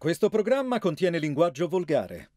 Questo programma contiene linguaggio volgare.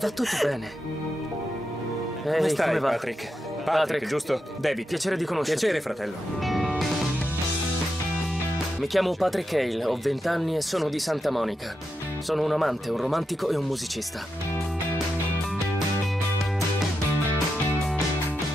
Va tutto bene. Ehi, Come stai, va? Patrick? Patrick, Patrick. giusto? David. Piacere di conoscerti. Piacere, fratello. Mi chiamo Patrick Hale, ho 20 anni e sono di Santa Monica. Sono un amante, un romantico e un musicista.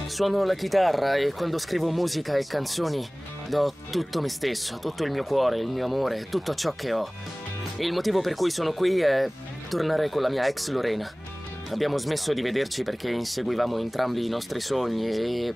Suono la chitarra e quando scrivo musica e canzoni do tutto me stesso, tutto il mio cuore, il mio amore, tutto ciò che ho. Il motivo per cui sono qui è tornare con la mia ex Lorena. Abbiamo smesso di vederci perché inseguivamo entrambi i nostri sogni e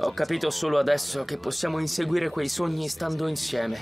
ho capito solo adesso che possiamo inseguire quei sogni stando insieme.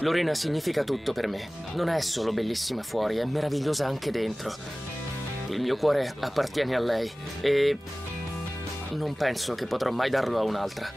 Lorena significa tutto per me. Non è solo bellissima fuori, è meravigliosa anche dentro. Il mio cuore appartiene a lei e non penso che potrò mai darlo a un'altra.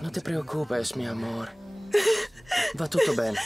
No te preocupes, mi amor. Va tutto bene.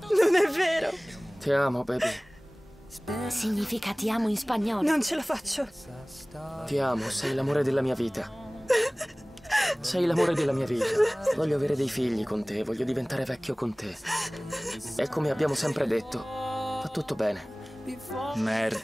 Non è vero. Ti amo, baby. Significa ti amo in spagnolo. Non ce la faccio. Ti amo, sei l'amore della mia vita. Sei l'amore della mia vita. Voglio avere dei figli con te, voglio diventare vecchio con te. E come abbiamo sempre detto, va tutto bene. Merda.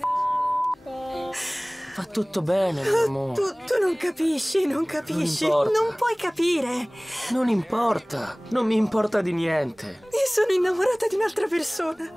Va tutto bene, mio amore. Tu, tu non capisci, non capisci. importa. Non puoi capire. Non importa, non mi importa di niente. Io sono innamorata di un'altra persona.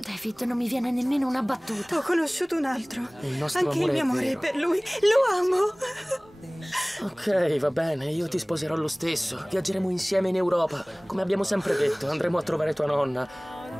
David, non mi viene nemmeno una battuta. Ho conosciuto un altro. Il nostro Anche amore il mio è amore vero. per lui. Lo amo. Ok, va bene, io ti sposerò lo stesso. Viaggeremo insieme in Europa, come abbiamo sempre detto. Andremo a trovare tua nonna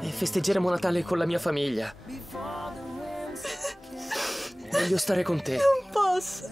e festeggeremo Natale con la mia famiglia. Voglio stare con te. Non posso.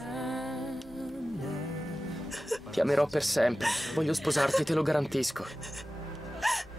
Ti amerò per sempre. Voglio sposarti, te lo garantisco.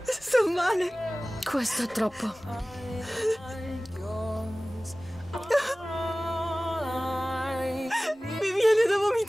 Sto male. Questo è troppo.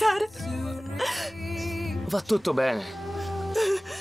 Vomitare. Va tutto bene.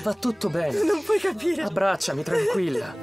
Va tutto bene. Non puoi capire. Abbracciami, tranquilla.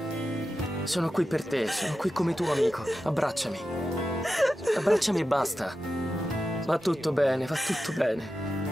Sono qui per te, sono qui come tuo amico. Abbracciami. Abbracciami e basta. Va tutto bene, va tutto bene.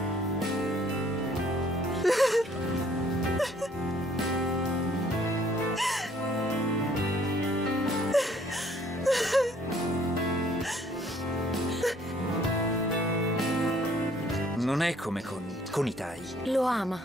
Non è come con, con i Thai. Lo ama,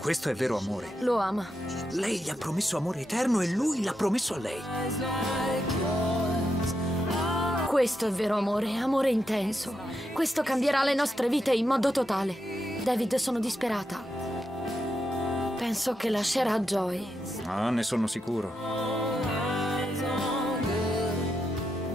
Questo è vero amore. lo ama. Lei gli ha promesso amore eterno e lui l'ha promesso a lei. Questo è vero amore, amore intenso. Questo cambierà le nostre vite in modo totale. David, sono disperata. Penso che lascerà Joy. Ah, ne sono sicuro.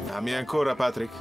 Ami ancora, Patrick?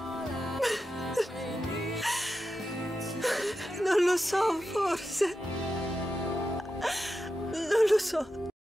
Non lo so, forse. Non lo so.